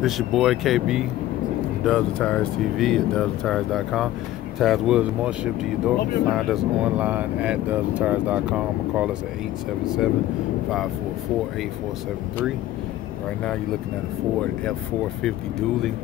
This is your boy KB from and Tires TV at dubsandtires.com. Tires, wheels, and more shipped to your door. Find us online at dubsandtires.com or call us at 877-544-8473. Right now you're looking at a Ford F450 dually.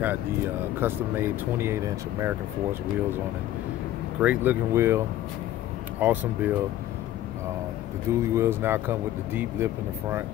Got the uh, custom-made 28-inch American Force wheels on it. Great looking wheel, awesome build. Dually wheels now come with the deep lip in the front.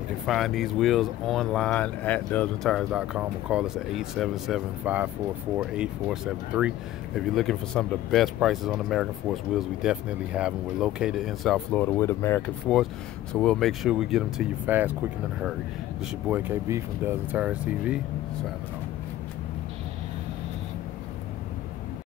You can find these wheels online at dubsandtires.com or call us at 877-544-8473. If you're looking for some of the best prices on American Force wheels, we definitely have them. We're located in South Florida with American Force, so we'll make sure we get them to you fast, quick, and in a hurry. This is your boy KB from Dubs Tires TV, signing off.